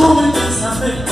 Não me quis saber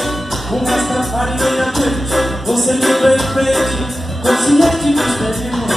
Com Rastafari meia noite Você me perfeite Consciente me perigos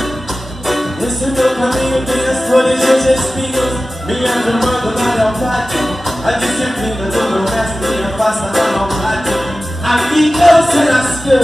Esse meu caminho tem as flores e os espinhos Me arrumando na lealdade A disciplina do meu resto me afasta da maldade Aqui eu se nasceu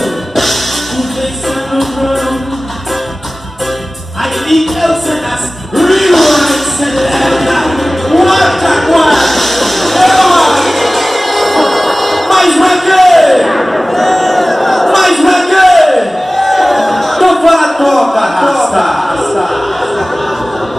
Invenção no plano Aí eu se nasceu Rewind Celeste toca, toca,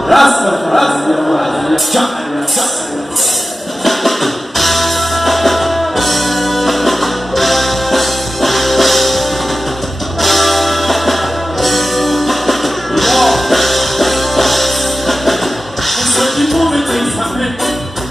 raspa, raspa,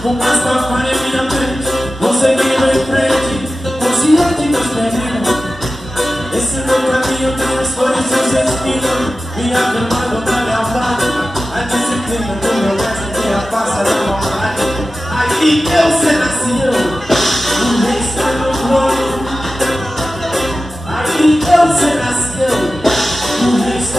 Vou passar para e espinhos Me afirmando na lealdade A disciplina do meu mestre Me afasta da vontade Aqui eu se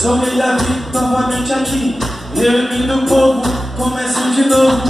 Sou rei Davi, novamente aqui Eu e do povo, começo de novo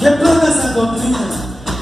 Replanta essa doutrina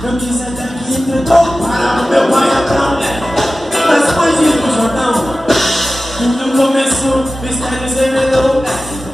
Meu quis até que entregou Para o meu pai Abraão Das mães do Jordão Tudo começou, mistérios revelou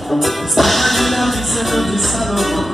de Davi sendo de Salomão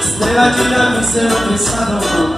Estrela de Davi sendo de Salomão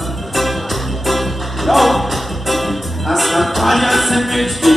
it's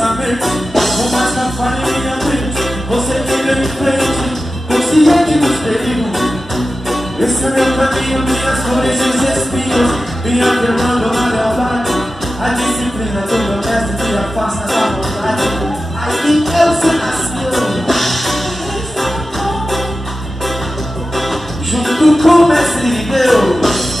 Junto com o mestre Deus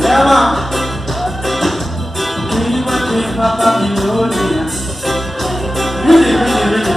Leva Queima, queima, Babilônia vini, vini, vini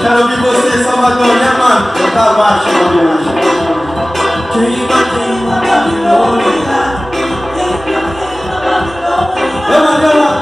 Quero ouvir você, Salvador, né, mano? Tá baixo, Babilônia. Queima, queima, Babilônia. Vamos, vamos.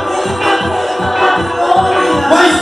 Mais, Paulo.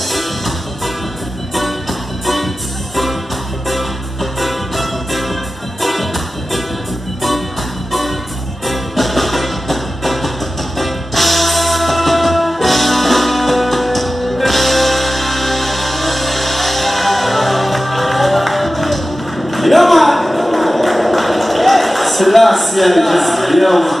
нас я.